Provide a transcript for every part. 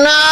no!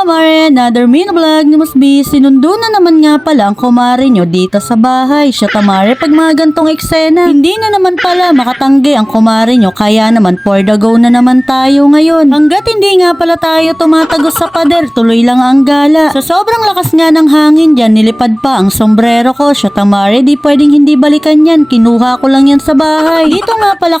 Hi mga mare, another mini vlog ni Mas B. Sinundo na naman nga pala ang kumare nyo dito sa bahay. Siya tamare pag mga gantong eksena. Hindi na naman pala makatanggi ang kumare nyo kaya naman for the go na naman tayo ngayon. Hanggat hindi nga pala tayo tumatagos sa pader, tuloy lang ang gala. Sa sobrang lakas nga ng hangin dyan, nilipad pa ang sombrero ko. Siya tamare, di pwedeng hindi balikan yan. Kinuha ko lang yan sa bahay. Dito nga pala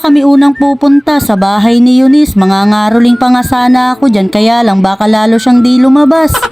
kami unang pupunta sa bahay ni Eunice. Mga ngaruling pa nga sana ako dyan kaya lang baka lalo siyang di lumabas.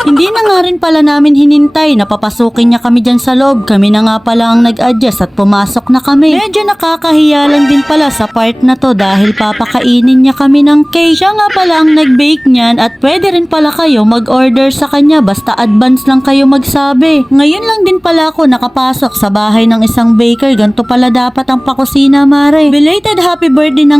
Hindi na nga rin pala namin hinintay na papasukin niya kami dyan sa loob. Kami na nga pala ang nag-adjust at pumasok na kami. Medyo nakakahiya lang din pala sa part na to dahil papakainin niya kami ng cake. Siya nga pala ang nag-bake niyan at pwede rin pala kayo mag-order sa kanya basta advance lang kayo magsabi. Ngayon lang din pala ako nakapasok sa bahay ng isang baker. Ganto pala dapat ang pakusina mare. Belated happy birthday na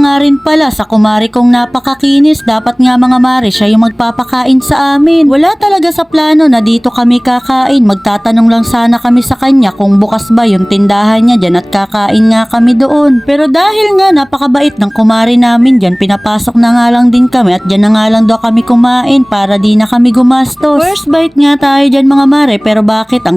nga rin pala sa kumari kong napakakinis. Dapat nga mga mare siya yung magpapakain sa amin. Wala talaga sa plano na dito kami kakain. Magtatanong lang sana kami sa kanya kung bukas ba yung tindahan niya dyan at kakain nga kami doon. Pero dahil nga napakabait ng kumari namin dyan, pinapasok na nga lang din kami at dyan na nga lang daw kami kumain para di na kami gumastos. First bite nga tayo dyan mga mare pero bakit ang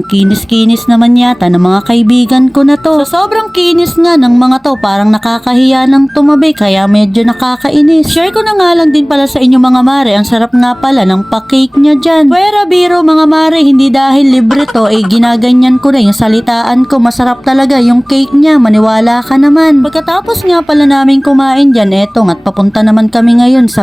kinis-kinis naman yata ng mga kaibigan ko na to. Sa sobrang kinis nga ng mga to parang nakakahiya ng tumabi kaya medyo nakakainis. Share ko na nga lang din pala sa inyo mga mare ang sarap nga pala ng pa-cake niya dyan. Pwera biro mga mare hindi dahil libre to eh ginaganyan ko na yung salitaan ko masarap talaga yung cake niya maniwala ka naman. Pagkatapos nga pala namin kumain dyan eto at papunta naman kami ngayon sa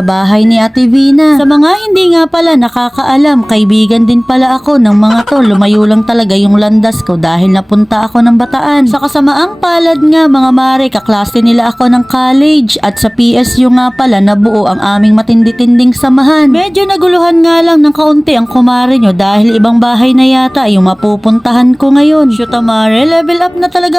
bahay ni Ate Vina. Sa mga hindi nga pala nakakaalam kaibigan din pala ako ng mga to lumayo lang talaga yung landas ko dahil napunta ako ng bataan. Sa kasamaang palad nga mga mare kaklase nila ako ng college at sa PSU nga pala nabuo ang aming matindi-tinding samahan. Medyo naguluhan nga lang ng kaunti ang kumare nyo dahil ibang bahay na yata yung mapupuntahan ko ngayon. Shoot mare, level up na talaga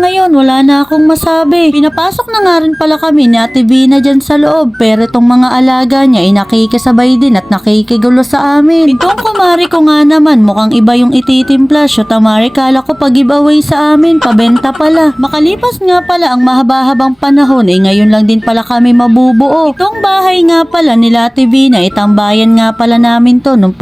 ngayon. Wala na akong masabi. Pinapasok na nga rin pala kami ni Ate Vina dyan sa loob pero itong mga alaga niya ay nakikisabay din at nakikigulo sa amin. Itong kumare ko nga naman mukhang iba yung ititimpla. Shoot mare, kala ko pag giveaway sa amin, pabenta pala. Makalipas nga pala ang mahaba-habang panahon eh ngayon lang din pala kami mabubuo. Itong bahay nga pala nila Ate Vina, itambayan nga pala namin to nung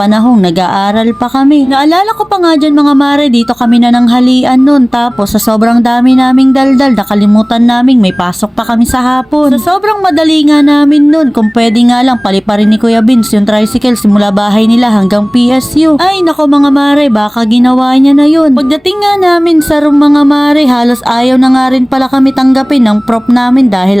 panahong nag-aaral pa kami. Naalala ko pa nga dyan mga mare, dito kami na nanghalian nun. Tapos sa sobrang dami naming daldal, nakalimutan naming may pasok pa kami sa hapon. Sa sobrang madali nga namin nun, kung pwede nga lang paliparin ni Kuya Vince yung tricycle simula bahay nila hanggang PSU. Ay nako mga mare, baka ginawa niya na yun. Pagdating nga namin sa room mga mare, halos ayaw na nga rin pala kami tanggapin ng prop namin dahil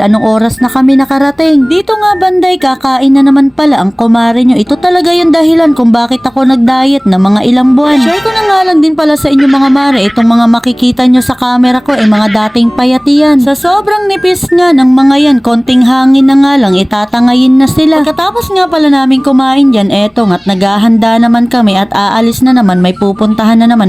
anong oras na kami nakarating. Dito nga banday, kakain na naman pala ang kumare nyo. Ito talaga yung dahilan kung bakit ako nag-diet na mga ilang buwan. Share ko na nga lang din pala sa inyo mga mare, itong mga makikita nyo sa camera ko ay mga dating payatian. Sa sobrang nipis nga ng mga yan, konting hangin na nga lang, itatangayin na sila. Pagkatapos nga pala namin kumain dyan, eto nga't naghahanda naman kami at aalis na naman, may pupuntahan na naman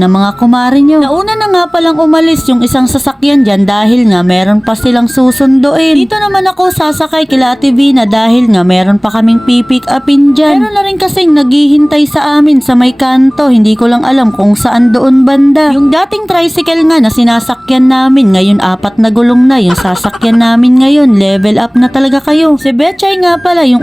ang mga kumare nyo. Nauna na nga palang umalis yung isang sasakyan dyan dahil nga meron pa silang susunduin. Dito naman ako sasakay kila Ate Vina dahil nga meron pa kaming pipick upin dyan. Meron na rin kasing naghihintay sa amin sa may kanto. Hindi ko lang alam kung saan doon banda. Yung dating tricycle nga na sinasakyan namin ngayon apat na gulong na yung sasakyan namin ngayon. Level up na talaga kayo. Si Betchay nga pala yung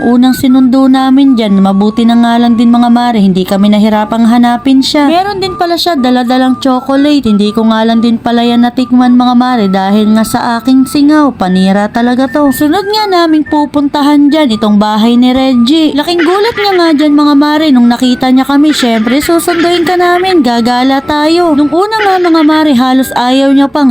unang sinundo namin dyan. Mabuti na nga lang din mga mare. Hindi kami nahirapang hanapin siya. Meron din pala siya daladalang chocolate. Hindi ko nga lang din pala yan natikman mga mare dahil nga sa aking singaw. Panira talaga to. Sunod nga naming pupuntahan dyan itong bahay ni Reggie. Laking gulat niya nga dyan mga mare nung nakita niya kami. Syempre susunduin ka namin. Gagala tayo. Nung una nga mga mare halos ayaw niya pang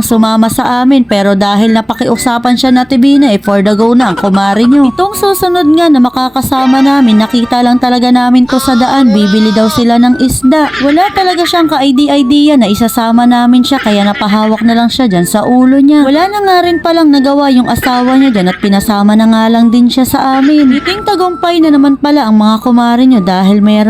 sumama sa amin. Pero dahil napakiusapan siya na Tibina eh for the go na ang kumare niyo. Itong susunod nga na makakasama namin nakita lang talaga namin to sa daan. Bibili daw sila ng isda. Wala talaga siyang ka-idea na isasama namin siya kaya napahawak na lang siya dyan sa ulo niya. Wala na nga rin palang nagawa yung asawa niya dyan at pinasama na nga lang din siya sa amin. Iting tagumpay na naman pala ang mga kumare niyo dahil mayroon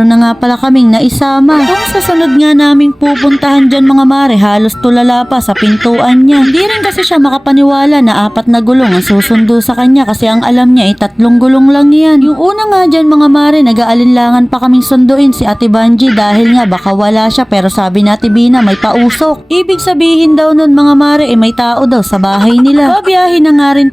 meron na nga pala kaming naisama. Kung sa sunod nga naming pupuntahan dyan mga mare, halos tulala pa sa pintuan niya. Hindi rin kasi siya makapaniwala na apat na gulong ang susundo sa kanya kasi ang alam niya ay tatlong gulong lang yan. Yung una nga dyan mga mare, nag-aalinlangan pa kaming sunduin si Ate Banji dahil nga baka wala siya pero sabi na Bina may pausok. Ibig sabihin daw nun mga mare eh may tao daw sa bahay nila. Babiyahin na nga rin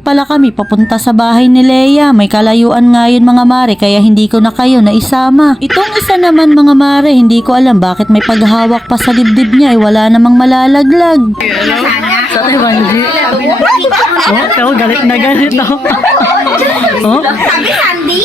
pala kami papunta sa bahay ni Leia. May kalayuan nga yun mga mare kaya hindi ko na kayo na isama. Itong isa naman mga mare, hindi ko alam bakit may paghawak pa sa dibdib niya eh wala namang malalaglag. Sa Ate Banji. Oh, pero galit na galit na. oh? Sabi Sandy?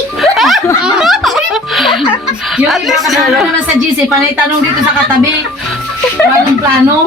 Yung iba kasama naman sa GC, panay tanong dito sa katabi. Anong plano?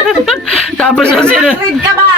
Tapos sinu- Read ka ba?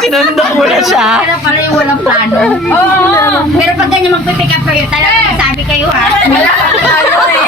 sinundo mo na siya, Kaya pala yung walang plano. Oo. Pero pag ganyan magpipick up kayo, talaga sabi kayo ha. Wala plano eh.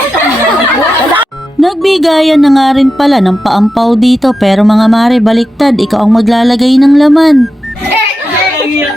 Nagbigayan na nga rin pala ng paampaw dito pero mga mare baliktad, ikaw ang maglalagay ng laman.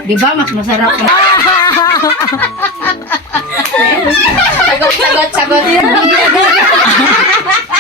Di ba mas masarap ka?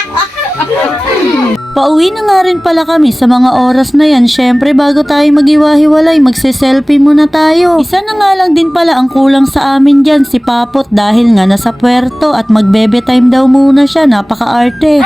Pauwi na nga rin pala kami sa mga oras na yan. Syempre bago tayo mag-iwahiwalay, magse-selfie muna tayo. Isa na nga lang din pala ang kulang sa amin dyan, si Papot dahil nga nasa puerto at magbebe time daw muna siya. Napaka-arte.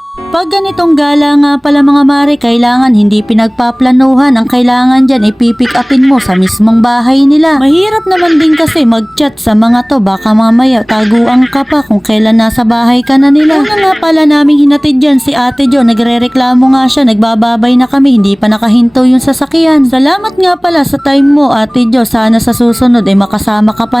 Pag ganitong gala nga pala mga mare, kailangan hindi pinagpaplanuhan. Ang kailangan dyan, ipipick upin mo sa mismong bahay nila. Mahirap naman din kasi mag-chat sa mga to. Baka mamaya taguan ka pa kung kailan nasa bahay ka na nila. Una nga pala naming hinatid dyan si ate Jo. Nagre-reklamo nga siya. Nagbababay na kami. Hindi pa nakahinto yung sasakyan. Salamat nga pala sa time mo ate Jo. Sana sa susunod ay makasama ka pa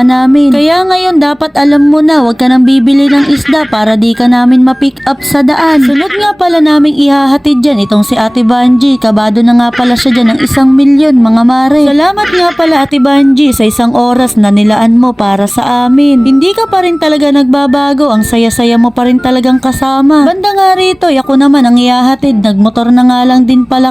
namin. Kaya ngayon dapat alam mo na huwag ka nang bibili ng isda para di ka namin ma-pick up sa daan. Sunod nga pala naming ihahatid dyan itong si Ate Banji. Kabado na nga pala siya dyan ng isang milyon mga mare. Salamat nga pala Ate Banji sa isang oras na nilaan mo para sa amin. Hindi ka pa rin talaga nagbabago. Ang saya-saya mo pa rin talagang kasama. Banda nga rito, ako naman ang ihahatid. Nagmotor na nga lang din pala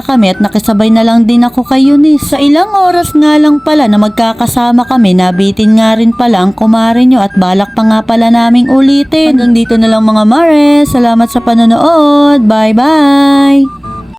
kami at nakisabay na lang din ako kay Eunice. Sa ilang oras nga lang pala na magkakasama kami, nabitin nga rin pala ang kumare nyo at balak pa nga pala naming ulitin. Hanggang dito na lang mga mare. Salamat sa panonood. Bye-bye!